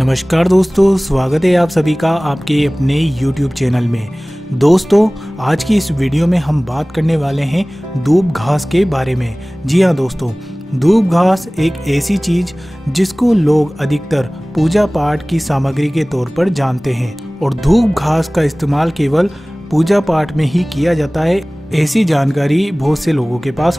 नमस्कार दोस्तों, स्वागत है आप सभी का आपके अपने YouTube चैनल में। दोस्तों, आज की इस वीडियो में हम बात करने वाले हैं दूब घास के बारे में। जी हाँ दोस्तों दूब घास एक ऐसी चीज़ जिसको लोग अधिकतर पूजा पाठ की सामग्री के तौर पर जानते हैं। और धूप घास का इस्तेमाल केवल पूजा पाठ में ही किया जाता है ऐसी जानकारी बहुत से लोगों के पास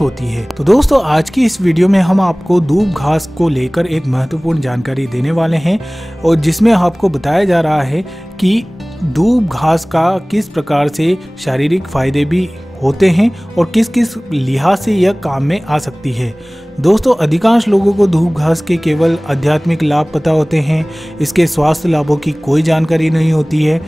होती है। तो दोस्तों, आज की इस वीडियो में हम आपको दूब घास को लेकर एक महत्वपूर्ण जानकारी देने वाले हैं और जिसमें आपको बताया जा रहा है कि दूब घास का किस प्रकार से शारीरिक फ़ायदे भी होते हैं और किस किस लिहाज से यह काम में आ सकती है। दोस्तों, अधिकांश लोगों को धूप घास के केवल आध्यात्मिक लाभ पता होते हैं। इसके स्वास्थ्य लाभों की कोई जानकारी नहीं होती है,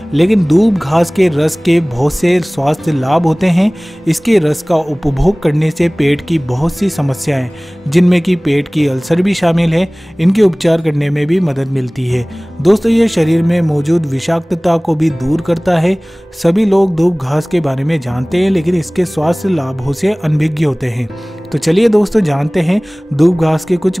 लेकिन धूप घास के रस के बहुत से स्वास्थ्य लाभ होते हैं। इसके रस का उपभोग करने से पेट की बहुत सी समस्याएँ, जिनमें कि पेट की अल्सर भी शामिल है, इनके उपचार करने में भी मदद मिलती है। दोस्तों, ये शरीर में मौजूद विषाक्तता को भी दूर करता है। सभी लोग धूप घास के बारे में जानते हैं, लेकिन इसके स्वास्थ्य लाभों से अनभिज्ञ होते हैं। तो चलिए दोस्तों जानते हैं धूप घास के कुछ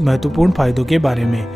महत्वपूर्ण फायदों के बारे में।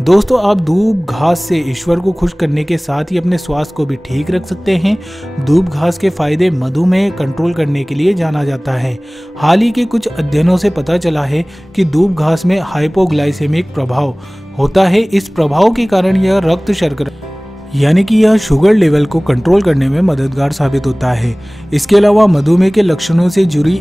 दोस्तों, आप धूप घास से ईश्वर को खुश करने के साथ ही अपने स्वास्थ्य को भी ठीक रख सकते हैं। धूप घास के फ़ायदे मधुमेह कंट्रोल करने के लिए जाना जाता है। हाल ही के कुछ अध्ययनों से पता चला है कि धूप घास में हाइपोग्लाइसेमिक प्रभाव होता है। इस प्रभाव के कारण यह रक्त शर्करा यानी कि यह शुगर लेवल को कंट्रोल करने में मददगार साबित होता है। इसके अलावा मधुमेह के लक्षणों से जुड़ी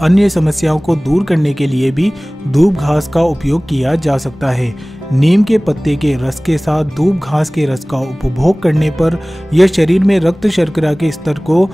अन्य समस्याओं को दूर करने के लिए भी धूप घास का उपयोग किया जा सकता है। नीम के पत्ते के रस के साथ धूप घास के रस का उपभोग करने पर यह शरीर में रक्त शर्करा के स्तर को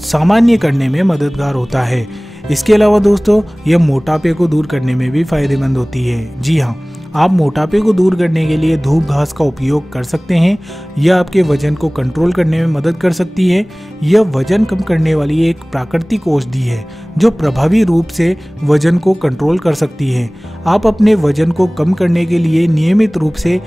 सामान्य करने में मददगार होता है। इसके अलावा दोस्तों, यह मोटापे को दूर करने में भी फ़ायदेमंद होती है। जी हाँ आप मोटापे को दूर करने के लिए धूप घास का उपयोग कर सकते हैं। यह आपके वज़न को कंट्रोल करने में मदद कर सकती है। यह वज़न कम करने वाली एक प्राकृतिक औषधि है, जो प्रभावी रूप से वज़न को कंट्रोल कर सकती है। आप अपने वज़न को कम करने के लिए नियमित रूप से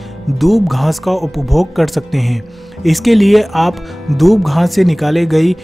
धूप घास का उपभोग कर सकते हैं। इसके लिए आप धूप घास से निकाले गई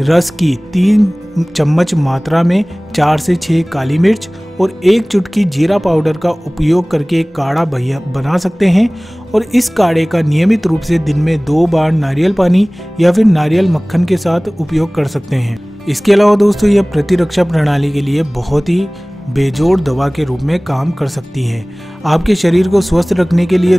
रस की तीन चम्मच मात्रा में चार से छः काली मिर्च और एक चुटकी जीरा पाउडर का उपयोग करके एक काढ़ा बना सकते हैं और इस काढ़े का नियमित रूप से दिन में दो बार नारियल पानी या फिर नारियल मक्खन के साथ उपयोग कर सकते हैं। इसके अलावा दोस्तों, यह प्रतिरक्षा प्रणाली के लिए बहुत ही बेजोड़ दवा के रूप में काम कर सकती है। आपके शरीर को स्वस्थ रखने के लिए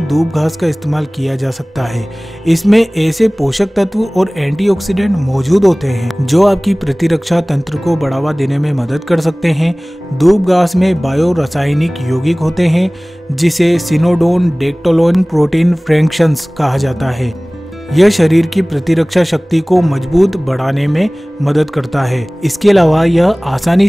धूप घास का इस्तेमाल किया जा सकता है। इसमें ऐसे पोषक तत्व और एंटीऑक्सीडेंट मौजूद होते हैं, जो आपकी प्रतिरक्षा तंत्र को बढ़ावा देने में मदद कर सकते हैं। धूप घास में बायो रासायनिक यौगिक होते हैं, जिसे सिनोडोन डेक्टोलोन प्रोटीन फ्रेंक्शंस कहा जाता है। यह शरीर की प्रतिरक्षा शक्ति को मज़बूत बढ़ाने में मदद करता है। इसके अलावा यह आसानी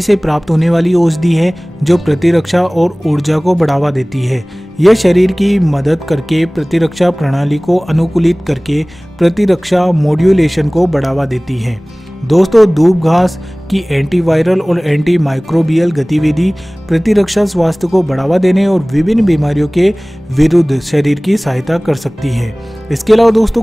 से प्राप्त होने वाली औषधि है, जो प्रतिरक्षा और ऊर्जा को बढ़ावा देती है। यह शरीर की मदद करके प्रतिरक्षा प्रणाली को अनुकूलित करके प्रतिरक्षा मॉड्यूलेशन को बढ़ावा देती है। दोस्तों, धूप घास की एंटीवायरल और एंटी माइक्रोबियल गतिविधि प्रतिरक्षा स्वास्थ्य को बढ़ावा देने और विभिन्न बीमारियों के विरुद्ध शरीर की सहायता कर सकती है। इसके अलावा दोस्तों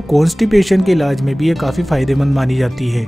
कॉन्स्टिपेशन के इलाज में भी ये काफ़ी फ़ायदेमंद मानी जाती है।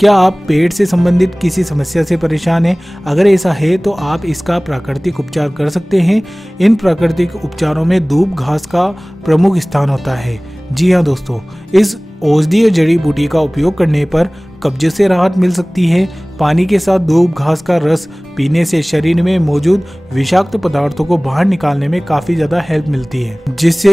क्या आप पेट से संबंधित किसी समस्या से परेशान हैं? अगर ऐसा है तो आप इसका प्राकृतिक उपचार कर सकते हैं। इन प्राकृतिक उपचारों में धूप, घास का प्रमुख स्थान होता है। जी हाँ दोस्तों, इस औषधीय जड़ी बूटी का उपयोग करने पर कब्जे से राहत मिल सकती है। पानी के साथ धूप, घास का रस पीने से शरीर में मौजूद विषाक्त पदार्थों को बाहर निकालने में काफ़ी ज़्यादा हेल्प मिलती है, जिससे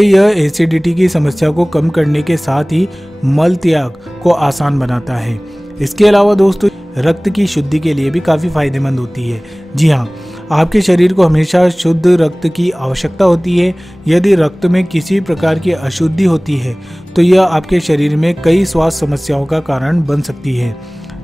यह एसिडिटी की समस्या को कम करने के साथ ही मल त्याग को आसान बनाता है। इसके अलावा दोस्तों, रक्त की शुद्धि के लिए भी काफ़ी फ़ायदेमंद होती है। जी हाँ आपके शरीर को हमेशा शुद्ध रक्त की आवश्यकता होती है। यदि रक्त में किसी प्रकार की अशुद्धि होती है तो यह आपके शरीर में कई स्वास्थ्य समस्याओं का कारण बन सकती है।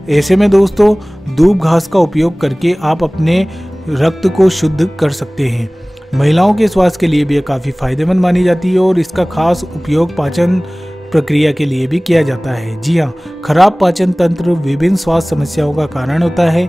ऐसे में दोस्तों दूब घास का उपयोग करके आप अपने रक्त को शुद्ध कर सकते हैं। महिलाओं के स्वास्थ्य के लिए भी यह काफ़ी फ़ायदेमंद मानी जाती है और इसका खास उपयोग पाचन प्रक्रिया के लिए भी किया जाता है। जी हाँ खराब पाचन तंत्र विभिन्न स्वास्थ्य समस्याओं का कारण होता है।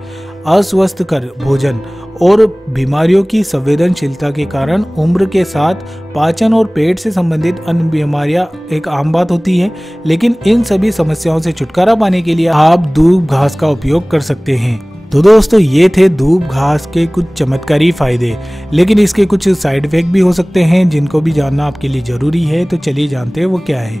अस्वस्थ कर भोजन और बीमारियों की संवेदनशीलता के कारण उम्र के साथ पाचन और पेट से संबंधित अन्य बीमारियाँ एक आम बात होती है, लेकिन इन सभी समस्याओं से छुटकारा पाने के लिए आप दूध, घास का उपयोग कर सकते हैं। तो दोस्तों, ये थे धूप घास के कुछ चमत्कारी फ़ायदे। लेकिन इसके कुछ साइड इफ़ेक्ट भी हो सकते हैं, जिनको भी जानना आपके लिए ज़रूरी है तो चलिए जानते हैं वो क्या है।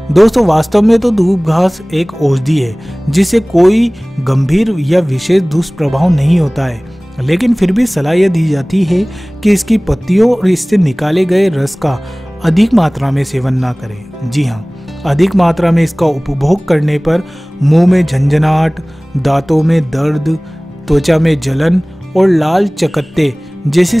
दोस्तों, वास्तव में तो धूप घास एक औषधि है जिससे कोई गंभीर या विशेष दुष्प्रभाव नहीं होता है। लेकिन फिर भी सलाह यह दी जाती है कि इसकी पत्तियों और इससे निकाले गए रस का अधिक मात्रा में सेवन ना करें। जी हाँ अधिक मात्रा में इसका उपभोग करने पर मुँह में झंझनाहट, दांतों में दर्द त्वचा में जलन और लाल चकत्ते जैसी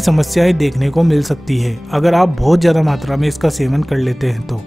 समस्याएँ देखने को मिल सकती है। अगर आप बहुत ज़्यादा मात्रा में इसका सेवन कर लेते हैं तो।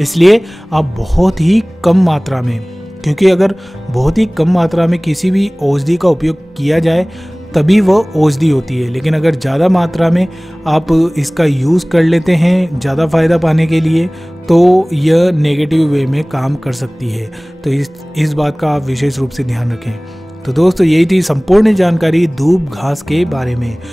इसलिए आप बहुत ही कम मात्रा में, क्योंकि अगर बहुत ही कम मात्रा में किसी भी औषधि का उपयोग किया जाए, तभी वह औषधि होती है। लेकिन अगर ज़्यादा मात्रा में आप इसका यूज़ कर लेते हैं ज़्यादा फ़ायदा पाने के लिए तो यह नेगेटिव वे में काम कर सकती है। तो इस इस बात का आप विशेष रूप से ध्यान रखें। तो दोस्तों, यही थी संपूर्ण जानकारी धूप घास के बारे में।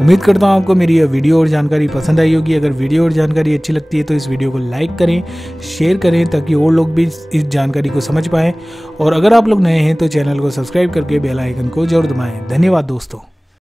उम्मीद करता हूँ आपको मेरी यह वीडियो और जानकारी पसंद आई होगी। अगर वीडियो और जानकारी अच्छी लगती है तो इस वीडियो को लाइक करें, शेयर करें, ताकि और लोग भी इस जानकारी को समझ पाएँ। और अगर आप लोग नए हैं तो चैनल को सब्सक्राइब करके बेल आइकन को ज़रूर दबाएँ। धन्यवाद दोस्तों।